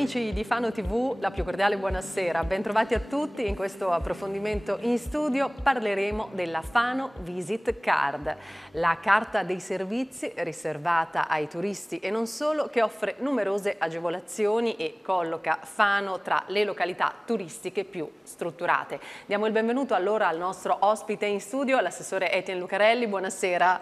amici di Fano TV, la più cordiale buonasera. Bentrovati a tutti in questo approfondimento in studio. Parleremo della Fano Visit Card, la carta dei servizi riservata ai turisti e non solo, che offre numerose agevolazioni e colloca Fano tra le località turistiche più strutturate. Diamo il benvenuto allora al nostro ospite in studio, l'assessore Etienne Lucarelli. Buonasera.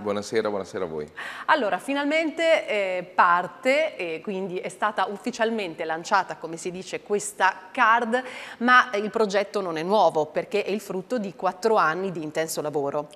Buonasera, buonasera a voi. Allora, finalmente eh, parte e quindi è stata ufficialmente lanciata, come si dice, questa card, ma il progetto non è nuovo perché è il frutto di quattro anni di intenso lavoro.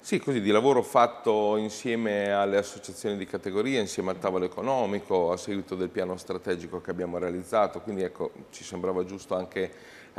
Sì, così di lavoro fatto insieme alle associazioni di categoria, insieme al tavolo economico, a seguito del piano strategico che abbiamo realizzato, quindi ecco, ci sembrava giusto anche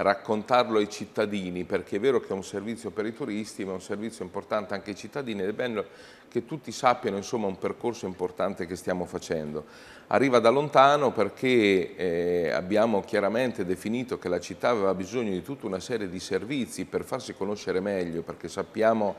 raccontarlo ai cittadini, perché è vero che è un servizio per i turisti, ma è un servizio importante anche ai cittadini ed è bello che tutti sappiano insomma un percorso importante che stiamo facendo. Arriva da lontano perché eh, abbiamo chiaramente definito che la città aveva bisogno di tutta una serie di servizi per farsi conoscere meglio, perché sappiamo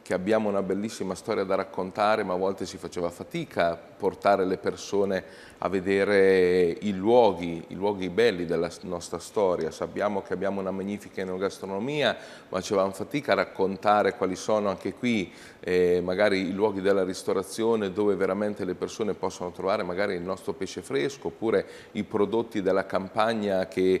che abbiamo una bellissima storia da raccontare, ma a volte si faceva fatica a portare le persone a vedere i luoghi, i luoghi belli della nostra storia. Sappiamo che abbiamo una magnifica enogastronomia, ma facevamo fatica a raccontare quali sono anche qui eh, magari i luoghi della ristorazione dove veramente le persone possono trovare magari il nostro pesce fresco oppure i prodotti della campagna che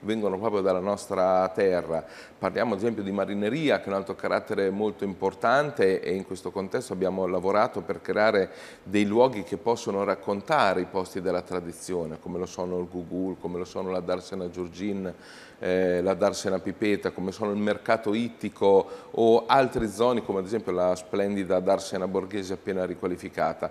vengono proprio dalla nostra terra. Parliamo ad esempio di marineria che è un altro carattere molto importante e in questo contesto abbiamo lavorato per creare dei luoghi che possono raccontare i posti della tradizione, come lo sono il Gugul, come lo sono la Darsena Giorgin, eh, la Darsena Pipeta, come sono il mercato ittico o altre zone come ad esempio la splendida Darsena Borghese appena riqualificata.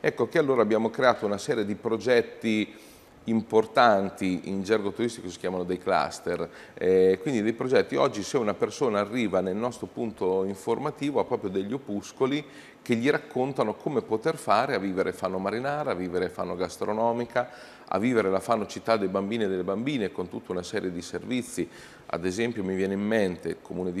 Ecco che allora abbiamo creato una serie di progetti importanti in gergo turistico si chiamano dei cluster, eh, quindi dei progetti. Oggi se una persona arriva nel nostro punto informativo ha proprio degli opuscoli che gli raccontano come poter fare a vivere Fano Marinara, a vivere Fano Gastronomica, a vivere la Fano città dei bambini e delle bambine con tutta una serie di servizi. Ad esempio mi viene in mente il Comune di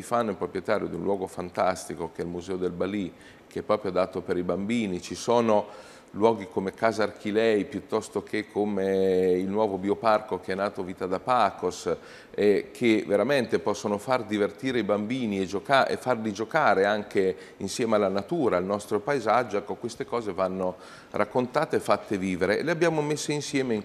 Fano è proprietario di un luogo fantastico che è il Museo del Balì, che è proprio dato per i bambini. Ci sono luoghi come Casa Archilei piuttosto che come il nuovo bioparco che è nato Vita da Pacos eh, che veramente possono far divertire i bambini e, e, farli giocare anche insieme alla natura, al nostro paesaggio, ecco queste cose vanno raccontate e fatte vivere e le abbiamo messe insieme in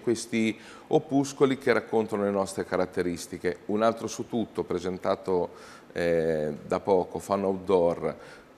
questi opuscoli che raccontano le nostre caratteristiche. Un altro su tutto presentato eh, da poco, Fan Outdoor,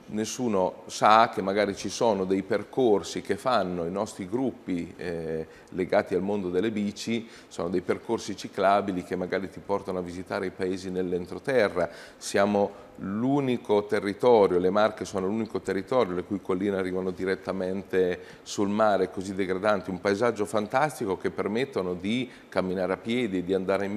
nessuno sa che magari ci sono dei percorsi che fanno i nostri gruppi eh, legati al mondo delle bici, sono dei percorsi ciclabili che magari ti portano a visitare i paesi nell'entroterra. Siamo l'unico territorio, le Marche sono l'unico territorio le cui colline arrivano direttamente sul mare così degradanti, un paesaggio fantastico che permettono di camminare a piedi, di andare in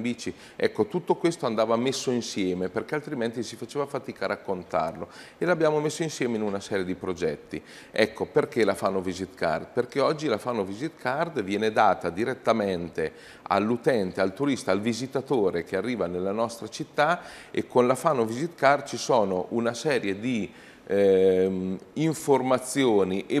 bici. Ecco, tutto questo andava messo insieme perché altrimenti si faceva fatica a raccontarlo e l'abbiamo messo insieme in una serie di progetti. Ecco, perché la Fano Visit Card? Perché oggi la Fano Visit Card viene data direttamente all'utente, al turista, al visitatore che arriva nella nostra città e con la Fano Visit Card ci sono una serie di eh, informazioni e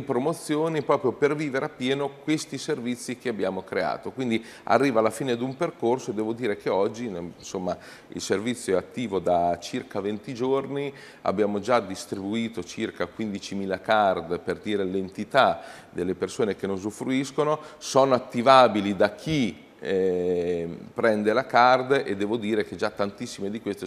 promozioni proprio per vivere appieno questi servizi che abbiamo creato. Quindi arriva alla fine di un percorso e devo dire che oggi insomma, il servizio è attivo da circa 20 giorni, abbiamo già distribuito circa 15.000 card per dire l'entità delle persone che ne usufruiscono, sono attivabili da chi eh, prende la card e devo dire che già tantissime di queste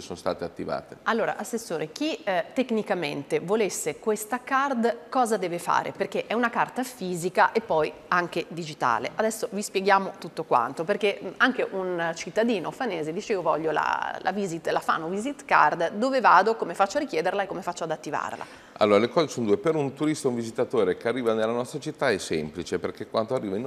sono state attivate. Allora, Assessore, chi eh, tecnicamente volesse questa card cosa deve fare? Perché è una carta fisica e poi anche digitale. Adesso vi spieghiamo tutto quanto, perché anche un cittadino fanese dice io voglio la, la, visit, la Fano Visit Card, dove vado, come faccio a richiederla e come faccio ad attivarla? Allora, le cose sono due. Per un turista un visitatore che arriva nella nostra città è semplice, perché quando arriva in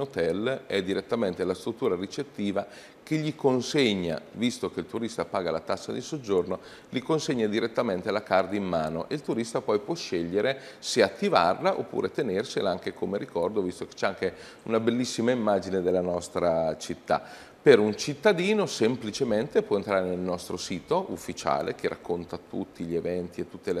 hotel è direttamente la struttura ricettiva che gli consegna, visto che il turista paga la tassa di soggiorno, gli consegna direttamente la card in mano e il turista poi può scegliere se attivarla oppure tenersela anche come ricordo, visto che c'è anche una bellissima immagine della nostra città. Per un cittadino semplicemente può entrare nel nostro sito ufficiale che racconta tutti gli eventi e tutte le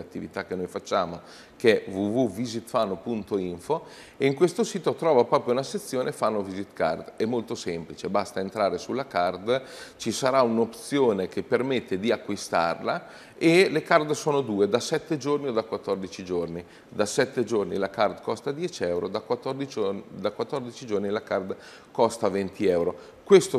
attività che noi facciamo, che è www.visitfano.info e in questo sito trova proprio una sezione Fano Visit Card. È molto semplice, basta entrare sulla card, ci sarà un'opzione che permette di acquistarla e le card sono due, da 7 giorni o da 14 giorni. Da 7 giorni la card costa 10 euro, da 14 giorni, da 14 giorni la card costa 20 euro. Questo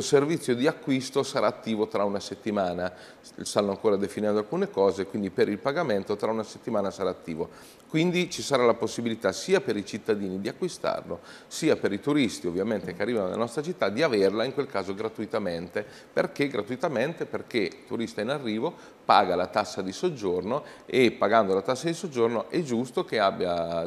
servizio di acquisto sarà attivo tra una settimana, stanno ancora definendo alcune cose, quindi per il pagamento tra una settimana sarà attivo. Quindi ci sarà la possibilità sia per i cittadini di acquistarlo, sia per i turisti ovviamente che arrivano nella nostra città di averla in quel caso gratuitamente. Perché gratuitamente? Perché il turista in arrivo paga la tassa di soggiorno e pagando la tassa di soggiorno è giusto che abbia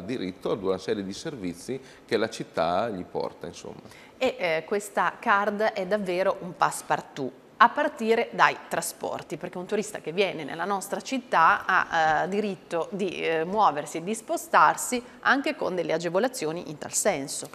diritto ad una serie di servizi che la città gli porta. Insomma e eh, questa card è davvero un passepartout a partire dai trasporti, perché un turista che viene nella nostra città ha eh, diritto di eh, muoversi e di spostarsi anche con delle agevolazioni in tal senso.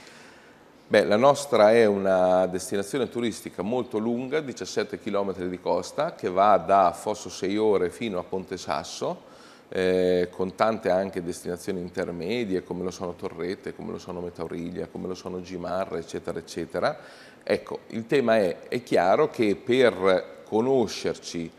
Beh, la nostra è una destinazione turistica molto lunga, 17 km di costa, che va da Fosso 6 Ore fino a Ponte Sasso, eh, con tante anche destinazioni intermedie come lo sono Torrette, come lo sono Metauriglia, come lo sono Gimarra, eccetera, eccetera. Ecco, il tema è, è chiaro che per conoscerci,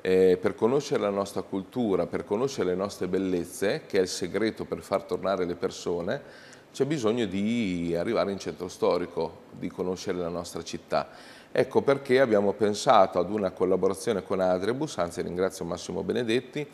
eh, per conoscere la nostra cultura, per conoscere le nostre bellezze, che è il segreto per far tornare le persone, c'è bisogno di arrivare in centro storico, di conoscere la nostra città. Ecco perché abbiamo pensato ad una collaborazione con Adrebus, anzi ringrazio Massimo Benedetti,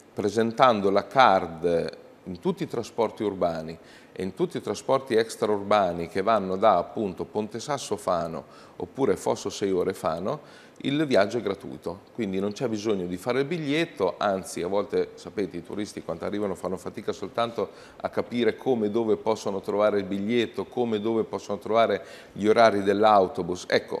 presentando la card in tutti i trasporti urbani e in tutti i trasporti extraurbani che vanno da appunto Ponte Sasso Fano oppure Fosso 6 ore Fano, il viaggio è gratuito, quindi non c'è bisogno di fare il biglietto, anzi a volte sapete i turisti quando arrivano fanno fatica soltanto a capire come e dove possono trovare il biglietto, come e dove possono trovare gli orari dell'autobus. Ecco,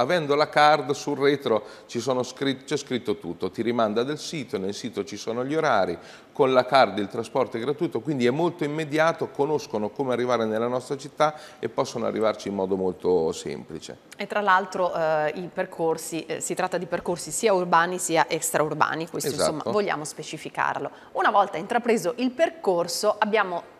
avendo la card sul retro c'è scritto, scritto tutto, ti rimanda del sito, nel sito ci sono gli orari, con la card il trasporto è gratuito, quindi è molto immediato, conoscono come arrivare nella nostra città e possono arrivarci in modo molto semplice. E tra l'altro eh, i percorsi, eh, si tratta di percorsi sia urbani sia extraurbani, questo esatto. insomma vogliamo specificarlo. Una volta intrapreso il percorso abbiamo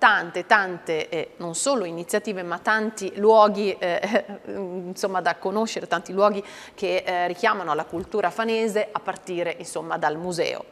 tante, tante, eh, non solo iniziative, ma tanti luoghi eh, insomma, da conoscere, tanti luoghi che eh, richiamano alla cultura fanese a partire insomma, dal museo.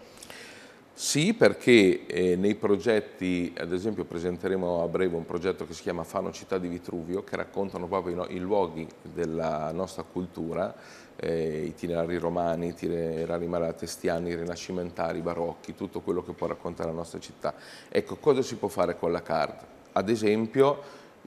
Sì, perché eh, nei progetti, ad esempio presenteremo a breve un progetto che si chiama Fano Città di Vitruvio, che raccontano proprio i, no, i luoghi della nostra cultura, eh, itinerari romani, itinerari malatestiani, rinascimentali, barocchi, tutto quello che può raccontare la nostra città. Ecco, cosa si può fare con la card? Ad esempio,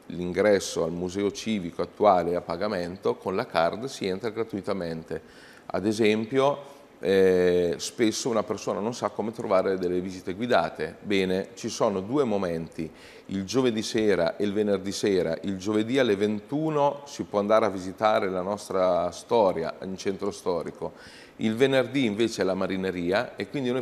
l'ingresso al museo civico attuale a pagamento, con la card si entra gratuitamente. Ad esempio, eh, spesso una persona non sa come trovare delle visite guidate. Bene, ci sono due momenti, il giovedì sera e il venerdì sera. Il giovedì alle 21 si può andare a visitare la nostra storia in centro storico. Il venerdì invece è la marineria e quindi noi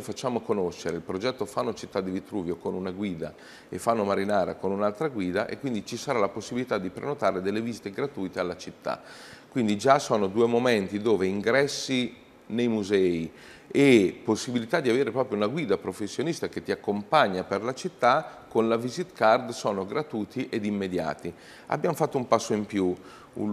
facciamo conoscere il progetto Fano Città di Vitruvio con una guida e Fano Marinara con un'altra guida e quindi ci sarà la possibilità di prenotare delle visite gratuite alla città. Quindi già sono due momenti dove ingressi nei musei e possibilità di avere proprio una guida professionista che ti accompagna per la città con la visit card sono gratuiti ed immediati. Abbiamo fatto un passo in più, un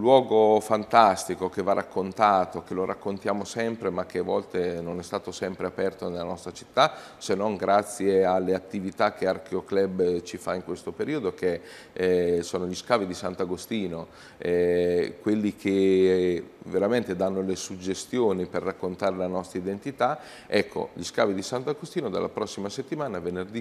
luogo fantastico che va raccontato, che lo raccontiamo sempre ma che a volte non è stato sempre aperto nella nostra città, se non grazie alle attività che Archeo Club ci fa in questo periodo, che eh, sono gli scavi di Sant'Agostino, eh, quelli che veramente danno le suggestioni per raccontare la nostra identità. Ecco, gli scavi di Sant'Agostino dalla prossima settimana, venerdì,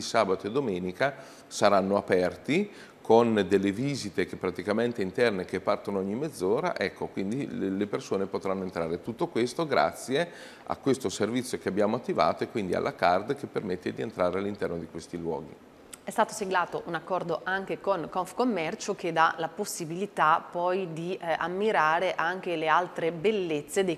sabato e domenica, saranno aperti con delle visite che praticamente interne che partono ogni mezz'ora, ecco, quindi le persone potranno entrare. Tutto questo grazie a questo servizio che abbiamo attivato e quindi alla card che permette di entrare all'interno di questi luoghi. È stato siglato un accordo anche con Confcommercio che dà la possibilità poi di eh, ammirare anche le altre bellezze dei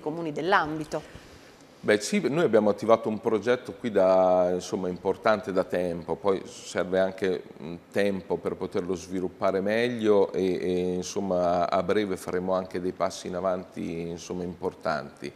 comuni dell'ambito. Beh sì, noi abbiamo attivato un progetto qui da, insomma, importante da tempo, poi serve anche tempo per poterlo sviluppare meglio e, e insomma, a breve faremo anche dei passi in avanti insomma, importanti.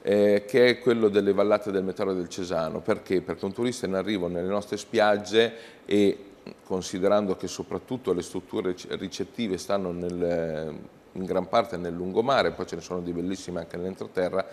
Eh, che è quello delle vallate del Meteoro del Cesano. Perché? Perché un turista in arrivo nelle nostre spiagge e considerando che soprattutto le strutture ricettive stanno nel, in gran parte nel lungomare, poi ce ne sono di bellissime anche nell'entroterra,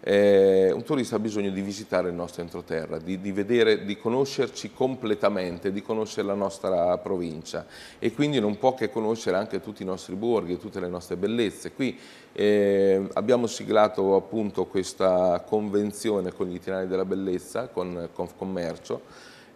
eh, un turista ha bisogno di visitare il nostro entroterra, di, di, vedere, di conoscerci completamente, di conoscere la nostra provincia e quindi non può che conoscere anche tutti i nostri borghi e tutte le nostre bellezze. Qui eh, abbiamo siglato appunto questa convenzione con gli itinerari della bellezza, con Confcommercio,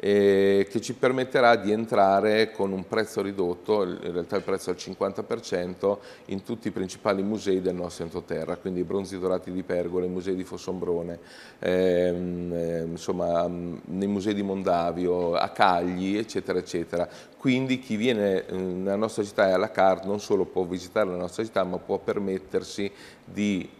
eh, che ci permetterà di entrare con un prezzo ridotto, in realtà il prezzo al 50%, in tutti i principali musei del nostro entroterra, quindi i bronzi dorati di Pergola, i musei di Fossombrone, ehm, eh, insomma nei musei di Mondavio, a Cagli, eccetera, eccetera. Quindi chi viene nella nostra città e alla carte non solo può visitare la nostra città, ma può permettersi di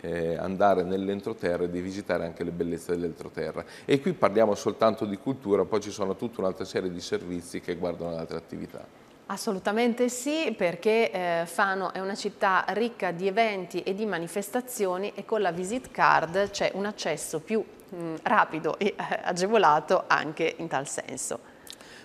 eh, andare nell'entroterra e di visitare anche le bellezze dell'entroterra. E qui parliamo soltanto di cultura, poi ci sono tutta un'altra serie di servizi che guardano altre attività. Assolutamente sì, perché eh, Fano è una città ricca di eventi e di manifestazioni e con la Visit Card c'è un accesso più mh, rapido e eh, agevolato anche in tal senso.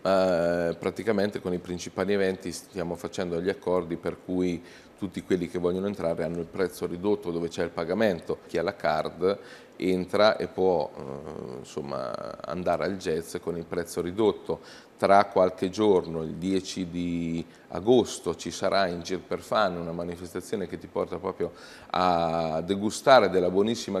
Eh, praticamente con i principali eventi stiamo facendo gli accordi per cui tutti quelli che vogliono entrare hanno il prezzo ridotto dove c'è il pagamento, chi ha la card entra e può eh, insomma, andare al jazz con il prezzo ridotto. Tra qualche giorno, il 10 di agosto, ci sarà in Gir per Fan una manifestazione che ti porta proprio a degustare della buonissima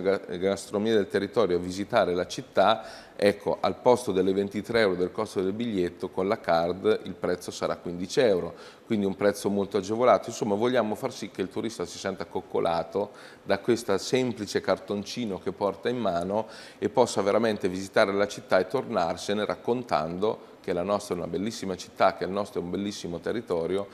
gastronomia del territorio, a visitare la città. Ecco, al posto delle 23 euro del costo del biglietto, con la card il prezzo sarà 15 euro, quindi un prezzo molto agevolato. Insomma, vogliamo far sì che il turista si senta coccolato da questo semplice cartoncino che porta in mano e possa veramente visitare la città e tornarsene raccontando che la nostra è una bellissima città, che il nostro è un bellissimo territorio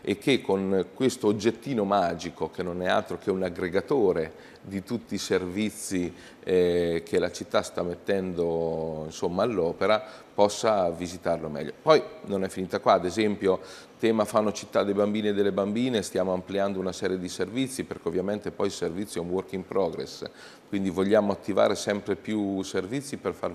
e che con questo oggettino magico, che non è altro che un aggregatore di tutti i servizi eh, che la città sta mettendo all'opera, possa visitarlo meglio. Poi non è finita qua, ad esempio tema Fano Città dei Bambini e delle Bambine, stiamo ampliando una serie di servizi perché ovviamente poi il servizio è un work in progress, quindi vogliamo attivare sempre più servizi per far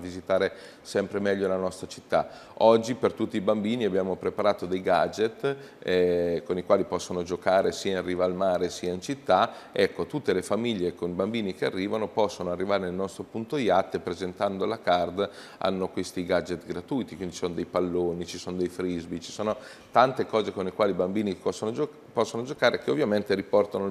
visitare sempre meglio la nostra città. Oggi per tutti i bambini abbiamo preparato dei gadget eh, con i quali possono giocare sia in riva al mare sia in città, ecco tutte le famiglie con bambini che arrivano possono arrivare nel nostro punto e presentando la card hanno questi gadget gratuiti, quindi ci sono dei palloni, ci sono dei frisbee, ci sono tante cose con le quali i bambini possono, gio possono giocare che ovviamente riportano il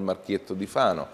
marchietto di Fano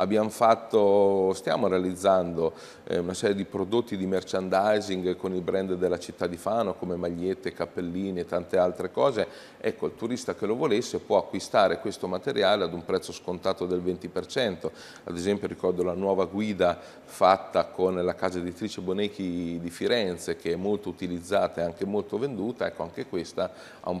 Fatto, stiamo realizzando eh, una serie di prodotti di merchandising con il brand della città di Fano come magliette, cappellini e tante altre cose. Ecco, il turista che lo volesse può acquistare questo materiale ad un prezzo scontato del 20%. Ad esempio ricordo la nuova guida fatta con la casa editrice Bonecchi di Firenze che è molto utilizzata e anche molto venduta, ecco anche questa ha un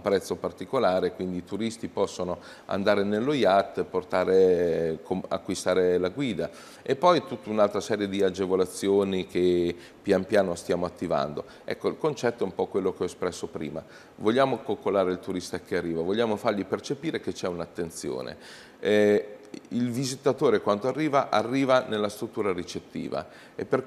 prezzo particolare, quindi i turisti possono andare nello yacht, portare, acquistare la guida e poi tutta un'altra serie di agevolazioni che pian piano stiamo attivando. Ecco, il concetto è un po' quello che ho espresso prima. Vogliamo coccolare il turista che arriva, vogliamo fargli percepire che c'è un'attenzione. Eh, il visitatore quando arriva, arriva nella struttura ricettiva. È per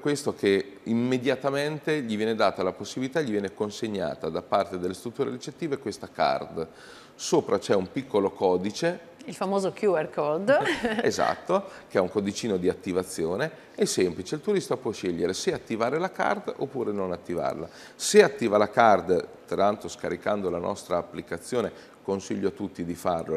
questo che immediatamente gli viene data la possibilità, gli viene consegnata da parte delle strutture ricettive questa card. Sopra c'è un piccolo codice il famoso QR code. esatto, che è un codicino di attivazione, è semplice, il turista può scegliere se attivare la card oppure non attivarla. Se attiva la card, tra l'altro scaricando la nostra applicazione, consiglio a tutti di farlo,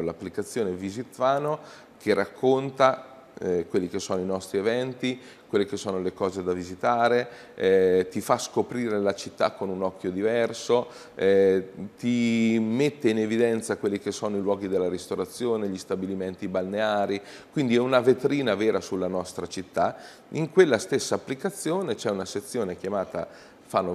l'applicazione Visit Vano che racconta eh, quelli che sono i nostri eventi, quelle che sono le cose da visitare, eh, ti fa scoprire la città con un occhio diverso, eh, ti mette in evidenza quelli che sono i luoghi della ristorazione, gli stabilimenti balneari, quindi è una vetrina vera sulla nostra città. In quella stessa applicazione c'è una sezione chiamata Fano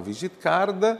Visit Card,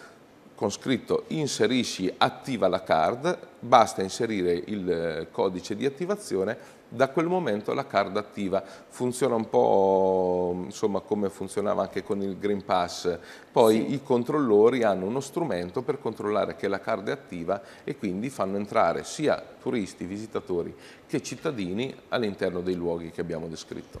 con scritto inserisci attiva la card, basta inserire il eh, codice di attivazione da quel momento la card attiva funziona un po' insomma, come funzionava anche con il Green Pass poi sì. i controllori hanno uno strumento per controllare che la card è attiva e quindi fanno entrare sia turisti, visitatori che cittadini all'interno dei luoghi che abbiamo descritto.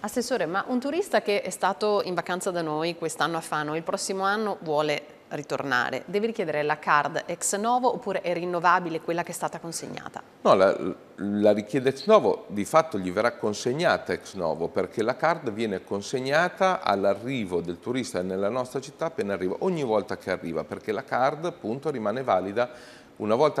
Assessore, ma un turista che è stato in vacanza da noi quest'anno a Fano, il prossimo anno vuole ritornare, deve richiedere la card ex novo oppure è rinnovabile quella che è stata consegnata? No, la, la richiede ex novo di fatto gli verrà consegnata ex novo perché la card viene consegnata all'arrivo del turista nella nostra città appena arriva, ogni volta che arriva perché la card appunto rimane valida una volta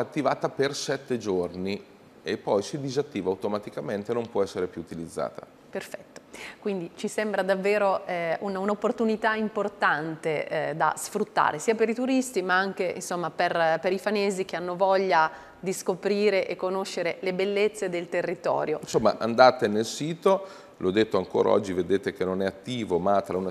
attivata per sette giorni e poi si disattiva automaticamente e non può essere più utilizzata. Perfetto, quindi ci sembra davvero eh, un'opportunità importante eh, da sfruttare sia per i turisti ma anche insomma, per, per i fanesi che hanno voglia di scoprire e conoscere le bellezze del territorio. Insomma andate nel sito, l'ho detto ancora oggi, vedete che non è attivo ma tra una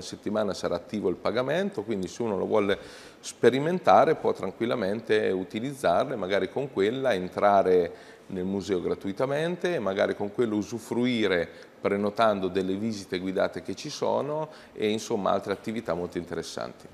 settimana sarà attivo il pagamento, quindi se uno lo vuole sperimentare può tranquillamente utilizzarle, magari con quella entrare nel museo gratuitamente e magari con quello usufruire prenotando delle visite guidate che ci sono e insomma altre attività molto interessanti.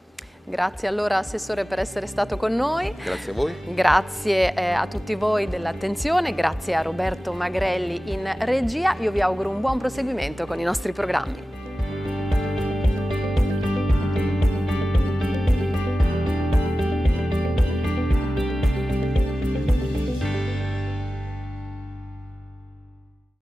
Grazie allora Assessore per essere stato con noi. Grazie a voi. Grazie eh, a tutti voi dell'attenzione, grazie a Roberto Magrelli in regia. Io vi auguro un buon proseguimento con i nostri programmi.